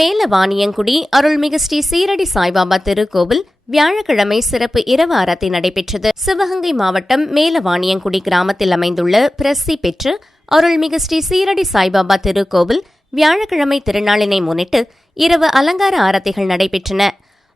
மேலவாணியங்குடி அருள்மிகு ஸ்ரீ சீரடி சாய்பாபா திருக்கோவில் வியாழக்கிழமை சிறப்பு இரவு ஆரத்தி நடைபெற்றது. சிவகங்கை மாவட்டம் மேலவாணியங்குடி கிராமத்தில் அமைந்துள்ள பிரசி பெற்று அருள்மிகு ஸ்ரீ சீரடி சாய்பாபா திருக்கோவில் வியாழக்கிழமை திருநாளினை முன்னிட்டு இரவு அலங்கார ஆரத்திகள் நடைபெற்றன.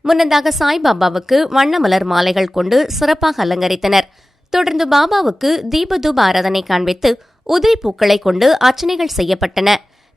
முன்னதாக சாய்பாபாவுக்கு வண்ணமலர் மாலைகள் கொண்டு சிறப்பாக அலங்கரித்தனர். தொடர்ந்து பாபாவுக்கு தீபதூப ஆராதனை காண்பித்து உதிரி பூக்களை கொண்டு அர்ச்சனைகள் செய்யப்பட்டன.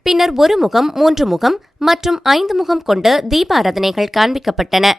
பின்னர் ஒரு முகம் மூன்று முகம் மற்றும் ஐந்து முகம் கொண்ட தீபாராதனைகள் காண்பிக்கப்பட்டன.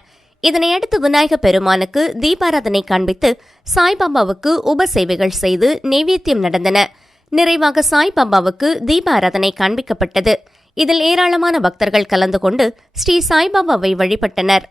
இதனையடுத்து விநாயக பெருமானுக்கு தீபாராதனை காண்பித்து சாய்பாபாவுக்கு உபசேவைகள் செய்து நைவேத்தியம் நடந்தன. நிறைவாக சாய்பாபாவுக்கு தீபாராதனை காண்பிக்கப்பட்டது. இதில் ஏராளமான பக்தர்கள் கலந்து கொண்டு ஸ்ரீ சாய்பாபாவை வழிபட்டனர்.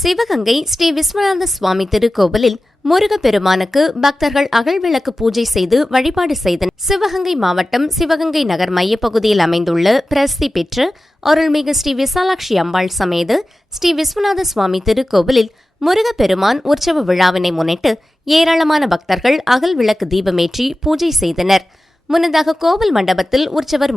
சிவகங்கை ஸ்ரீ விஸ்வநாத சுவாமி திருக்கோவிலில் முருகப்பெருமானுக்கு பக்தர்கள் அகழ்விளக்கு பூஜை செய்து வழிபாடு செய்தனர். சிவகங்கை மாவட்டம் சிவகங்கை நகர் மையப்பகுதியில் அமைந்துள்ள பிரசித்தி பெற்ற அருள்மிகு ஸ்ரீ விசாலாட்சி அம்பாள் சமேத ஸ்ரீ விஸ்வநாத சுவாமி திருக்கோவிலில் முருகப்பெருமான் உற்சவ விழாவினை முன்னிட்டு ஏராளமான பக்தர்கள் அகல் விளக்கு தீபமேற்றி பூஜை செய்தனர். முன்னதாக கோவில் மண்டபத்தில் உற்சவர்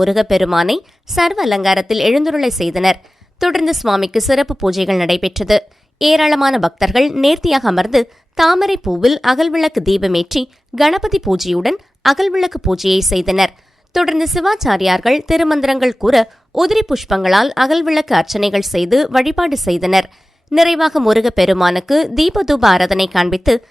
முருகப்பெருமானை சர்வ அலங்காரத்தில் எழுந்துருளை செய்தனர். தொடர்ந்து சுவாமிக்கு சிறப்பு பூஜைகள் நடைபெற்றது. ஏராளமான பக்தர்கள் நேர்த்தியாக அமர்ந்து தாமரை பூவில் அகல்விளக்கு தீபமேற்றி கணபதி பூஜையுடன் அகல்விளக்கு பூஜையை செய்தனர். தொடர்ந்து சிவாச்சாரியார்கள் திருமந்திரங்கள் கூற உதிரி புஷ்பங்களால் அகல்விளக்கு அர்ச்சனைகள் செய்து வழிபாடு செய்தனர். நிறைவாக முருகப் பெருமானுக்கு தீபதூப ஆராதனை காண்பித்து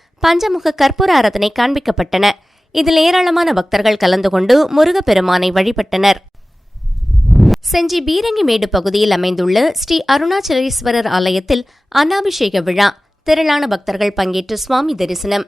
பஞ்சமுக கற்பூர ஆராதனை காண்பிக்கப்பட்டன. இதில் ஏராளமான பக்தர்கள் கலந்து கொண்டு முருகப்பெருமானை வழிபட்டனர். செஞ்சி பீரங்கிமேடு பகுதியில் அமைந்துள்ள ஸ்ரீ அருணாச்சலேஸ்வரர் ஆலயத்தில் அன்னாபிஷேக விழா. திரளான பக்தர்கள் பங்கேற்று சுவாமி தரிசனம்.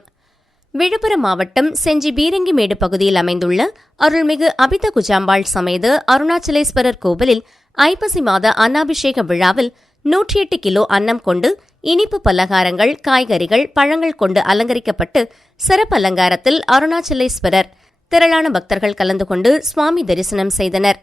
விழுப்புரம் மாவட்டம் செஞ்சி பீரங்கிமேடு பகுதியில் அமைந்துள்ள அருள்மிகு அபித குஜாம்பாள் சமேத அருணாச்சலேஸ்வரர் கோவிலில் ஐப்பசி மாத அன்னாபிஷேக விழாவில் நூற்றி எட்டு கிலோ அன்னம் கொண்டு இனிப்பு பலகாரங்கள் காய்கறிகள் பழங்கள் கொண்டு அலங்கரிக்கப்பட்டு சிறப்பு அலங்காரத்தில் அருணாச்சலேஸ்வரர். திரளான பக்தர்கள் கலந்து கொண்டு சுவாமி தரிசனம் செய்தனர்.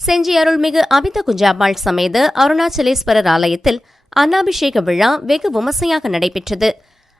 செஞ்சி அருள்மிகு அபித குஞ்சாம்பாள் சமேத அருணாச்சலேஸ்வரர் ஆலயத்தில் அன்னாபிஷேக விழா வெகு விமர்சையாக நடைபெற்றது.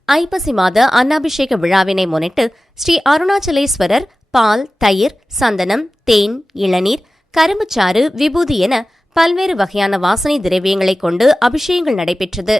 ஐப்பசி மாத அன்னாபிஷேக விழாவினை முன்னிட்டு ஸ்ரீ அருணாச்சலேஸ்வரர் பால் தயிர் சந்தனம் தேன் இளநீர் கரும்புச்சாறு விபூதி என பல்வேறு வகையான வாசனை திரவியங்களை கொண்டு அபிஷேகங்கள் நடைபெற்றது.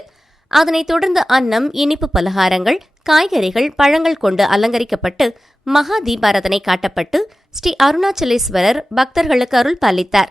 அதனைத் தொடர்ந்து அன்னம் இனிப்பு பலகாரங்கள் காய்கறிகள் பழங்கள் கொண்டு அலங்கரிக்கப்பட்டு மகா தீபாரதனை காட்டப்பட்டு ஸ்ரீ அருணாச்சலேஸ்வரர் பக்தர்களுக்கு அருள் பாலித்தார்.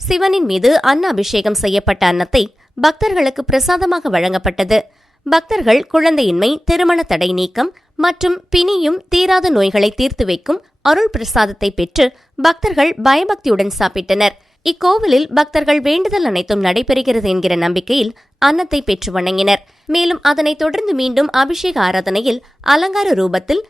சிவனின் மீது அன்ன அபிஷேகம் செய்யப்பட்ட அன்னத்தை பக்தர்களுக்கு பிரசாதமாக வழங்கப்பட்டது. பக்தர்கள் குழந்தையின்மை திருமண தடை நீக்கம் மற்றும் பிணியும் தீராத நோய்களை தீர்த்து வைக்கும் அருள் பிரசாதத்தை பெற்று பக்தர்கள் பயபக்தியுடன் சாப்பிட்டனர். இக்கோவிலில் பக்தர்கள் வேண்டுதல் அனைத்தும் நடைபெறுகிறது என்கிற நம்பிக்கையில் அன்னத்தை பெற்று வணங்கினர். மேலும் அதனைத் தொடர்ந்து மீண்டும் அபிஷேக ஆராதனையில் அலங்கார ரூபத்தில்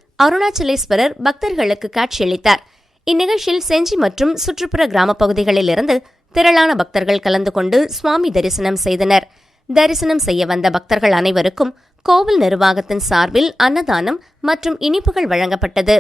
அருணாச்சலேஸ்வரர் பக்தர்களுக்கு காட்சியளித்தார். இந்நிகழ்ச்சியில் செஞ்சி மற்றும் சுற்றுப்புற கிராம பகுதிகளிலிருந்து திரளான பக்தர்கள் கலந்து கொண்டு சுவாமி தரிசனம் செய்தனர். தரிசனம் செய்ய வந்த பக்தர்கள் அனைவருக்கும் கோவில் நிர்வாகத்தின் சார்பில் அன்னதானம் மற்றும் இனிப்புகள் வழங்கப்பட்டது.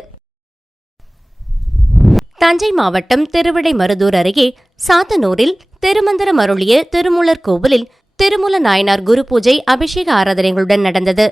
தஞ்சை மாவட்டம் திருவிடைமருதூர் அருகே சாத்தனூரில் திருமந்திரம் அருளிய திருமூலர் கோவிலில் திருமூல நாயனார் குரு பூஜை அபிஷேக ஆராதனைகளுடன் நடந்தது.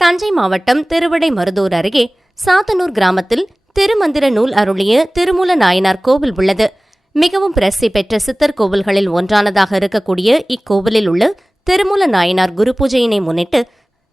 தஞ்சை மாவட்டம் திருவிடைமருதூர் அருகே சாத்தனூர் கிராமத்தில் திருமந்திர நூல் அருளிய திருமூல நாயனார் கோவில் உள்ளது. மிகவும் பிரசி பெற்ற சித்தர் கோவில்களில் ஒன்றானதாக இருக்கக்கூடிய இக்கோவிலில் உள்ள திருமூல நாயனார் குரு பூஜையினை முன்னிட்டு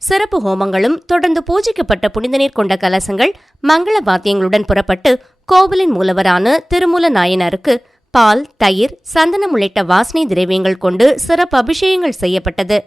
சிறப்பு ஹோமங்களும் தொடர்ந்து பூஜிக்கப்பட்ட புனிதநீர் கொண்ட கலசங்கள் மங்கள வாத்தியங்களுடன் புறப்பட்டு கோவிலின் மூலவரான திருமூல நாயனாருக்கு பால் தயிர் சந்தனம் உள்ளிட்ட வாசனை திரவியங்கள் கொண்டு சிறப்பு அபிஷேகங்கள் செய்யப்பட்டது.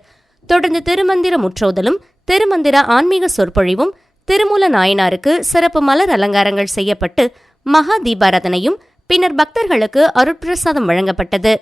தொடர்ந்து திருமந்திர முற்றோதலும் திருமந்திர ஆன்மீக சொற்பொழிவும் திருமூல நாயனாருக்கு சிறப்பு மலர் அலங்காரங்கள் செய்யப்பட்டு மகா தீபாராதனையும் பின்னர் பக்தர்களுக்கு அருட்பிரசாதம் வழங்கப்பட்டது.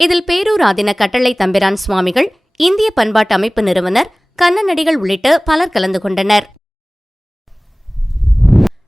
இதில் பேரூர் ஆதின கட்டளை தம்பிரான் சுவாமிகள் இந்திய பண்பாட்டு அமைப்பு நிறுவனர் கண்ணனடிகள் உள்ளிட்ட பலர் கலந்து கொண்டனர்.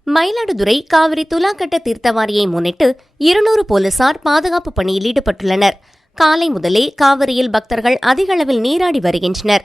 மயிலாடுதுறை காவிரி துலாக்கட்ட தீர்த்தவாரியை முன்னிட்டு இருநூறு போலீசார் பாதுகாப்பு பணியில் ஈடுபட்டுள்ளனர். காலை முதலே காவிரியில் பக்தர்கள் அதிக அளவில் நீராடி வருகின்றனர்.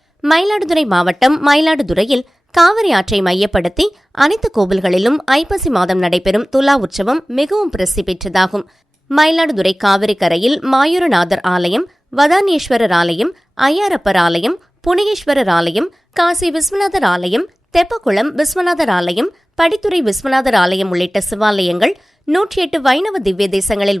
மயிலாடுதுறை மாவட்டம் மயிலாடுதுறையில் காவிரி ஆற்றை மையப்படுத்தி அனைத்து கோவில்களிலும் ஐப்பசி மாதம் நடைபெறும் துலா உற்சவம் மிகவும் பிரசித்தி பெற்றதாகும். மயிலாடுதுறை காவிரி கரையில் மாயூரநாதர் ஆலயம் வதானேஸ்வரர் ஆலயம் ஐயாரப்பர் ஆலயம் புனகேஸ்வரர் ஆலயம் காசி விஸ்வநாதர் ஆலயம் தெப்பக்குளம் விஸ்வநாதர் ஆலயம் படித்துறை விஸ்வநாதர் ஆலயம் உள்ளிட்ட சிவாலயங்கள் நூற்றி எட்டு வைணவ திவ்ய தேசங்களில்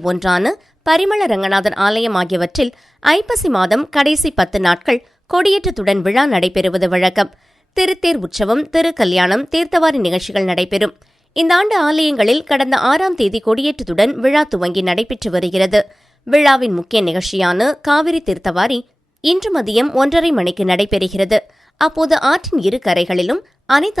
ஒன்றான பரிமள ரங்கநாதன் ஆலயம் ஆகியவற்றில் ஐப்பசி மாதம் கடைசி பத்து நாட்கள் கொடியேற்றத்துடன் விழா நடைபெறுவது வழக்கம். திருத்தேர் உற்சவம் திருக்கல்யாணம் தீர்த்தவாரி நிகழ்ச்சிகள் நடைபெறும். இந்த ஆண்டு ஆலயங்களில் கடந்த ஆறாம் தேதி கொடியேற்றத்துடன் விழா துவங்கி நடைபெற்று வருகிறது. விழாவின் முக்கிய நிகழ்ச்சியான காவிரி தீர்த்தவாரி இன்று மதியம் ஒன்றரை மணிக்கு நடைபெறுகிறது. அப்போது ஆற்றின் இரு கரைகளிலும் அனைத்து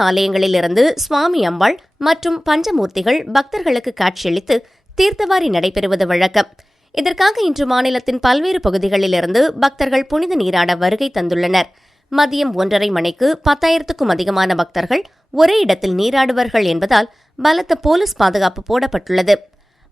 ஆலயங்களிலிருந்து சுவாமி அம்பாள் மற்றும் பஞ்சமூர்த்திகள் பக்தர்களுக்கு காட்சியளித்து தீர்த்தவாரி நடைபெறுவது வழக்கம். இதற்காக இன்று மாநிலத்தின் பல்வேறு பகுதிகளிலிருந்து பக்தர்கள் புனித நீராட வருகை தந்துள்ளனர். மதியம் ஒன்றரை மணிக்கு பத்தாயிரத்துக்கும் அதிகமான பக்தர்கள் ஒரே இடத்தில் நீராடுவார்கள் என்பதால் பலத்த போலீஸ் பாதுகாப்பு போடப்பட்டுள்ளது.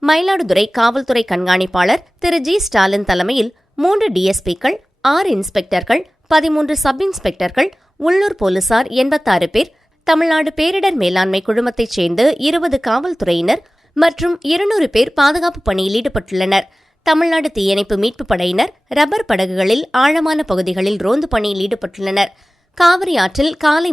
மயிலாடுதுறை காவல்துறை கண்காணிப்பாளர் திரு ஜி ஸ்டாலின் தலைமையில் மூன்று டிஎஸ்பிக்கள் ஆறு இன்ஸ்பெக்டர்கள் பதிமூன்று சப் இன்ஸ்பெக்டர்கள் உள்ளூர் போலீசார் எண்பத்தாறு பேர் தமிழ்நாடு பேரிடர் மேலாண்மை குழுமத்தைச் சேர்ந்த இருபது காவல்துறையினர் மற்றும் இருநூறு பேர் பாதுகாப்பு பணியில் ஈடுபட்டுள்ளனர். தமிழ்நாடு தீயணைப்பு மீட்பு படையினர் ரப்பர் படகுகளில் ஆழமான பகுதிகளில் ரோந்து பணியில் ஈடுபட்டுள்ளனர். காவிரி ஆற்றில் காலை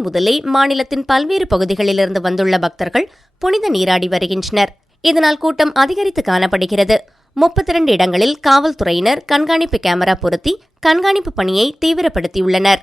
முதலே மாநிலத்தின் பல்வேறு பகுதிகளிலிருந்து வந்துள்ள பக்தர்கள் புனித நீராடி வருகின்றனர். இதனால் கூட்டம் அதிகரித்து காணப்படுகிறது. முப்பத்தி இரண்டு இடங்களில் காவல்துறையினர் கண்காணிப்பு கேமரா பொருத்தி கண்காணிப்பு பணியை தீவிரப்படுத்தியுள்ளனர்.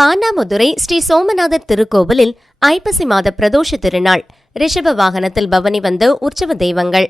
மானாமதுரை ஸ்ரீ சோமநாதர் திருக்கோவிலில் ஐப்பசி மாத பிரதோஷ திருநாள் ரிஷப வாகனத்தில் பவனி வந்த உற்சவ தெய்வங்கள்.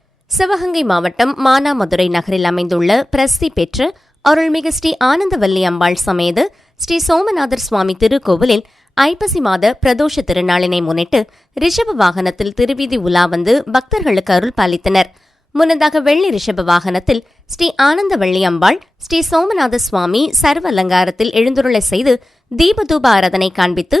சிவகங்கை மாவட்டம் மானாமதுரை நகரில் அமைந்துள்ள பிரசித்தி பெற்ற அருள்மிகு ஸ்ரீ ஆனந்தவல்லி அம்பாள் சமேத ஸ்ரீ சோமநாதர் சுவாமி திருக்கோவிலில் ஐப்பசி மாத பிரதோஷ திருநாளினை முன்னிட்டு ரிஷப வாகனத்தில் திருவீதி உலா வந்து பக்தர்களுக்கு அருள் பாலித்தனர். முன்னதாக வெள்ளி ரிஷப வாகனத்தில் ஸ்ரீ ஆனந்தவள்ளி அம்பாள் ஸ்ரீ சோமநாத சுவாமி சர்வ அலங்காரத்தில் எழுந்துருளை செய்து தீபதூப ஆராதனை காண்பித்து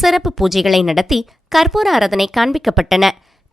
சிறப்பு பூஜைகளை நடத்தி கற்பூர ஆராதனை காண்பிக்கப்பட்டன.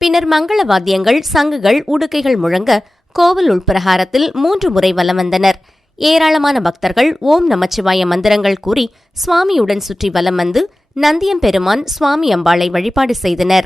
பின்னர் மங்கள வாத்தியங்கள் சங்குகள் உடுக்கைகள் முழங்க கோவில் உள்பிரகாரத்தில் மூன்று முறை வலம் வந்தனர். ஏராளமான பக்தர்கள் ஓம் நமச்சிவாய மந்திரங்கள் கூறி சுவாமியுடன் சுற்றி வலம் வந்து நந்தியம்பெருமான் சுவாமி அம்பாளை வழிபாடு செய்தனர்.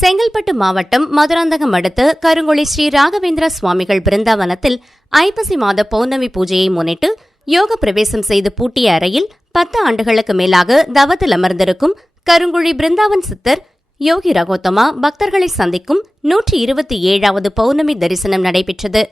செங்கல்பட்டு மாவட்டம் மதுராந்தகம் அடுத்த கருங்கொழி ஸ்ரீ ராகவேந்திர சுவாமிகள் பிருந்தாவனத்தில் ஐப்பசி மாத பௌர்ணமி பூஜையை முன்னிட்டு யோக பிரவேசம் செய்து பூட்டிய அறையில் பத்து ஆண்டுகளுக்கு மேலாக தவத்தில் அமர்ந்திருக்கும் கருங்குழி பிருந்தாவன் சித்தர் யோகி ரகோத்தமா பக்தர்களை சந்திக்கும் நூற்றி இருபத்தி ஏழாவது பௌர்ணமி தரிசனம் நடைபெற்றது.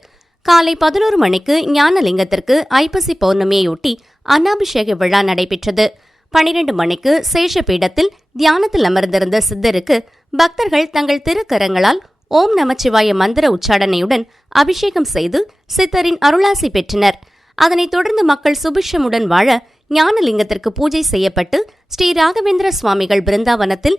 காலை பதினோரு மணிக்கு ஞானலிங்கத்திற்கு ஐப்பசி பௌர்ணமியையொட்டி அன்னாபிஷேக விழா நடைபெற்றது. பனிரெண்டு மணிக்கு சேஷ பீடத்தில் தியானத்தில் அமர்ந்திருந்த சித்தருக்கு பக்தர்கள் தங்கள் திருக்கரங்களால் ஓம் நமச்சிவாய மந்திர உச்சாடனையுடன் அபிஷேகம் செய்து சித்தரின் அருளாசி பெற்றனர். அதனைத் தொடர்ந்து மக்கள் சுபிஷமுடன் வாழ ஞானலிங்கத்திற்கு பூஜை செய்யப்பட்டு ஸ்ரீ ராகவேந்திர சுவாமிகள் பிருந்தாவனத்தில்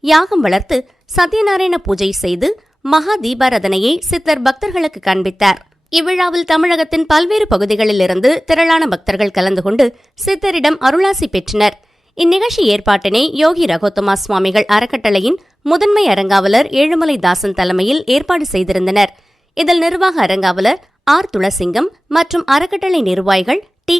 யாகம் வளர்த்து சத்யநாராயண பூஜை செய்து மகா தீபாரதனையை சித்தர் பக்தர்களுக்கு காண்பித்தார். இவ்விழாவில் தமிழகத்தின் பல்வேறு பகுதிகளிலிருந்து திரளான பக்தர்கள் கலந்து கொண்டு சித்தரிடம் அருளாசி பெற்றனர். இந்நிகழ்ச்சி ஏற்பாட்டினை யோகி ரகோத்தமா சுவாமிகள் அறக்கட்டளையின் முதன்மை அரங்காவலர் ஏழுமலை தாசன் தலைமையில் ஏற்பாடு செய்திருந்தனர். இதில் நிர்வாக அரங்காவலர் ஆர் துளசிங்கம் மற்றும் அறக்கட்டளை நிர்வாகிகள் T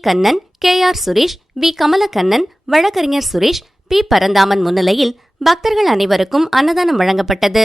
Kannan K R Suresh V Kamalakannan வழக்கறிஞர் சுரேஷ் பி பரந்தாமன் முன்னிலையில் பக்தர்கள் அனைவருக்கும் அன்னதானம் வழங்கப்பட்டது.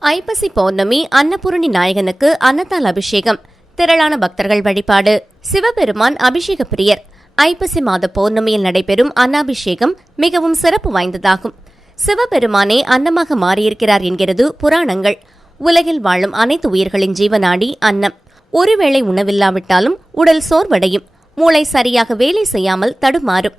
ஐப்பசி பௌர்ணமி அன்னபூரணி நாயகனுக்கு அன்னத்தால் அபிஷேகம். திரளான பக்தர்கள் வழிபாடு. சிவபெருமான் அபிஷேக பிரியர். ஐப்பசி மாத பௌர்ணமியில் நடைபெறும் அன்னாபிஷேகம் மிகவும் சிறப்பு வாய்ந்ததாகும். சிவபெருமானே அன்னமாக மாறியிருக்கிறார் என்கிறது புராணங்கள். உலகில் வாழும் அனைத்து உயிர்களின் ஜீவநாடி அன்னம். ஒருவேளை உணவில்லாவிட்டாலும் உடல் சோர்வடையும். மூளை சரியாக வேலை செய்யாமல் தடுமாறும்.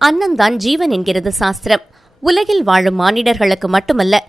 அன்னம்தான் ஜீவன் என்கிறது சாஸ்திரம். உலகில் வாழும் மானிடர்களுக்கு மட்டுமல்ல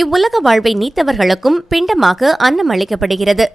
இவ்வுலக வாழ்வை நீத்தவர்களுக்கும் பிண்டமாக அன்னம் அளிக்கப்படுகிறது.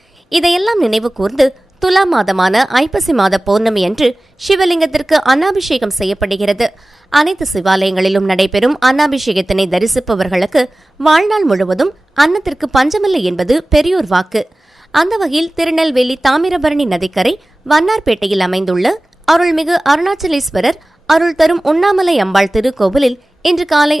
இதையெல்லாம் நினைவு கூர்ந்து துலா மாதமான ஐப்பசி மாத பௌர்ணமி அன்று சிவலிங்கத்திற்கு அன்னாபிஷேகம் செய்யப்படுகிறது. அனைத்து சிவாலயங்களிலும் நடைபெறும் அன்னாபிஷேகத்தினை தரிசிப்பவர்களுக்கு வாழ்நாள் முழுவதும் அன்னத்திற்கு பஞ்சமில்லை என்பது பெரியோர் வாக்கு. அந்த வகையில் திருநெல்வேலி தாமிரபரணி நதிக்கரை வண்ணார்பேட்டையில் அமைந்துள்ள அருள்மிகு அருணாச்சலேஸ்வரர் அருள் தரும் உண்ணாமலை அம்பாள் திருக்கோவிலில் இன்று காலை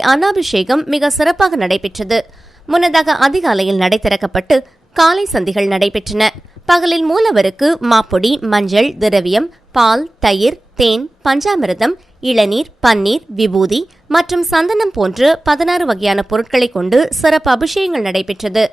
அன்னாபிஷேகம் மிக சிறப்பாக நடைபெற்றது. முன்னதாக அதிகாலையில் நடை திறக்கப்பட்டு காலை சந்திகள் நடைபெற்றன. பகலில் மூலவருக்கு மாப்பொடி மஞ்சள் திரவியம் பால் தயிர் தேன் பஞ்சாமிரதம் இளநீர் பன்னீர் விபூதி மற்றும் சந்தனம் போன்ற பதினாறு வகையான பொருட்களை கொண்டு சிறப்பு அபிஷேகங்கள் நடைபெற்றது.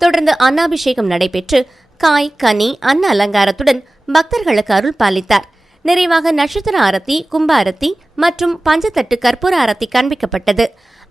தொடர்ந்து அன்னாபிஷேகம் நடைபெற்று காய் கனி அன்ன அலங்காரத்துடன் பக்தர்களுக்கு அருள் பாலித்தார். நிறைவாக நட்சத்திர ஆரத்தி கும்ப ஆரத்தி மற்றும் பஞ்சத்தட்டு கற்பூர ஆரத்தி காண்பிக்கப்பட்டது.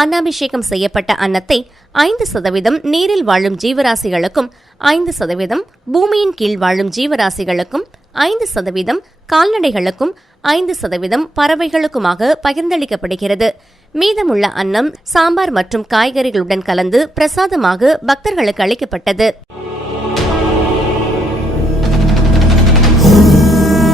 அன்னாபிஷேகம் செய்யப்பட்ட அன்னத்தை ஐந்து சதவீதம் நீரில் வாழும் ஜீவராசிகளுக்கும் ஐந்து சதவீதம் பூமியின் கீழ் வாழும் ஜீவராசிகளுக்கும் ஐந்து சதவீதம் கால்நடைகளுக்கும் ஐந்து சதவீதம் பறவைகளுக்குமாக பகிர்ந்தளிக்கப்படுகிறது. மீதமுள்ள அன்னம் சாம்பார் மற்றும் காய்கறிகளுடன் கலந்து பிரசாதமாக பக்தர்களுக்கு அளிக்கப்பட்டது.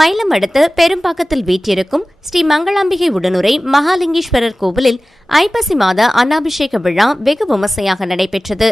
மயிலம் அடுத்த பெரும்பாக்கத்தில் வீற்றிருக்கும் ஸ்ரீ மங்களாம்பிகை உடனுரை மகாலிங்கேஸ்வரர் கோவிலில் ஐப்பசி மாத அன்னாபிஷேக விழா வெகு விமர்சையாக நடைபெற்றது.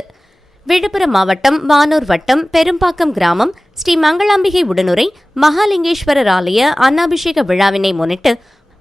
விழுப்புரம் மாவட்டம் வானூர் வட்டம் பெரும்பாக்கம் கிராமம் ஸ்ரீ மங்களாம்பிகை உடனுரை மகாலிங்கேஸ்வரர் ஆலய அன்னாபிஷேக விழாவினை முன்னிட்டு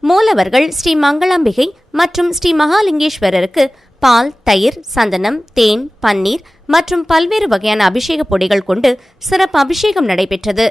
மூலவர்கள் ஸ்ரீ மங்களாம்பிகை மற்றும் ஸ்ரீ மகாலிங்கேஸ்வரருக்கு பால் தயிர் சந்தனம் தேன் பன்னீர் மற்றும் பல்வேறு வகையான அபிஷேக பொடிகள் கொண்டு சிறப்பு அபிஷேகம் நடைபெற்றது.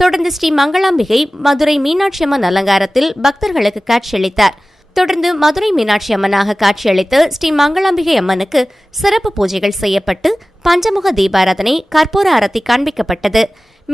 தொடர்ந்து ஸ்ரீ மங்களாம்பிகை மதுரை மீனாட்சி அம்மன் அலங்காரத்தில் பக்தர்களுக்கு காட்சியளித்தார். தொடர்ந்து மதுரை மீனாட்சி அம்மனாக காட்சியளித்து ஸ்ரீ மங்களாம்பிகை அம்மனுக்கு சிறப்பு பூஜைகள் செய்யப்பட்டு பஞ்சமுக தீபாராதனை கற்பூர ஆரத்தி காண்பிக்கப்பட்டது.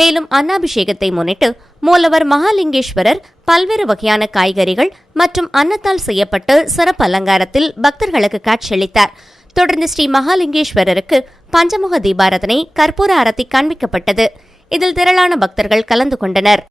மேலும் அன்னாபிஷேகத்தை முன்னிட்டு மூலவர் மகாலிங்கேஸ்வரர் பல்வேறு வகையான காய்கறிகள் மற்றும் அன்னத்தால் செய்யப்பட்டு சிறப்பு அலங்காரத்தில் பக்தர்களுக்கு காட்சியளித்தார். தொடர்ந்து ஸ்ரீ மகாலிங்கேஸ்வரருக்கு பஞ்சமுக தீபாராதனை கற்பூர ஆரத்தி காண்பிக்கப்பட்டது. இதில் திரளான பக்தர்கள் கலந்து கொண்டனர்.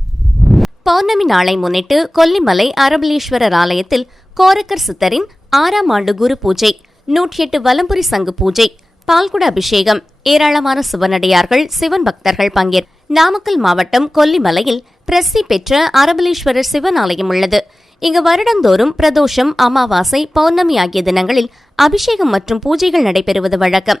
பௌர்ணமி நாளை முன்னிட்டு கொல்லிமலை அரபலீஸ்வரர் ஆலயத்தில் கோரக்கர் சித்தரின் ஆறாம் ஆண்டு குரு பூஜை நூற்றி எட்டு வலம்புரி சங்கு பூஜை பால்குட அபிஷேகம் ஏராளமான சிவனடியார்கள் சிவன் பக்தர்கள் பங்கேற். நாமக்கல் மாவட்டம் கொல்லிமலையில் பிரசித்தி பெற்ற அரபலீஸ்வரர் சிவன் ஆலயம் உள்ளது. இங்கு வருடந்தோறும் பிரதோஷம் அமாவாசை பௌர்ணமி ஆகிய தினங்களில் அபிஷேகம் மற்றும் பூஜைகள் நடைபெறுவது வழக்கம்.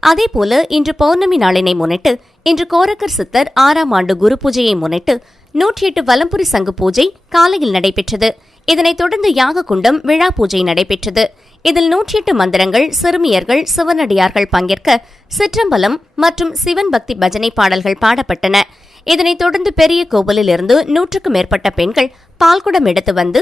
அதேபோல இன்று பௌர்ணமி நாளினை முன்னிட்டு இன்று கோரக்கர் சித்தர் ஆறாம் ஆண்டு குரு பூஜையை முன்னிட்டு நூற்றி எட்டு வலம்புரி சங்கு பூஜை காலையில் நடைபெற்றது. இதனைத் தொடர்ந்து யாககுண்டம் விழா பூஜை நடைபெற்றது. இதில் நூற்றி எட்டு மந்திரங்கள் சிறுமியர்கள் சிவனடியார்கள் பங்கேற்க சிற்றம்பலம் மற்றும் சிவன் பக்தி பஜனை பாடல்கள் பாடப்பட்டன. இதனைத் தொடர்ந்து பெரிய கோவிலில் இருந்து நூற்றுக்கும் மேற்பட்ட பெண்கள் பால்குடம் எடுத்து வந்து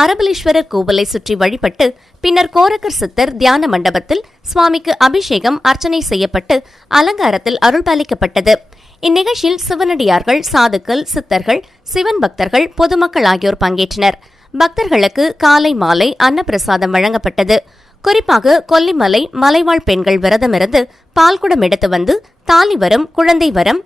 அரபலீஸ்வரர் கோவிலை சுற்றி வழிபட்டு பின்னர் கோரக்கர் சித்தர் தியான மண்டபத்தில் சுவாமிக்கு அபிஷேகம் அர்ச்சனை செய்யப்பட்டு அலங்காரத்தில் அருள்பாலிக்கப்பட்டது. இந்நிகழ்ச்சியில் சிவனடியார்கள் சாதுக்கள் சித்தர்கள் சிவன் பக்தர்கள் பொதுமக்கள் ஆகியோர் பங்கேற்றனர். பக்தர்களுக்கு காலை மாலை அன்னப்பிரசாதம் வழங்கப்பட்டது. குறிப்பாக கொல்லிமலை மலைவாழ் பெண்கள் விரதமிருந்து பால்குடம் எடுத்து வந்து தாலி வரம் குழந்தை வரம்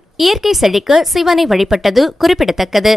இயற்கை செழிக்க சிவனை வழிபட்டது குறிப்பிடத்தக்கது.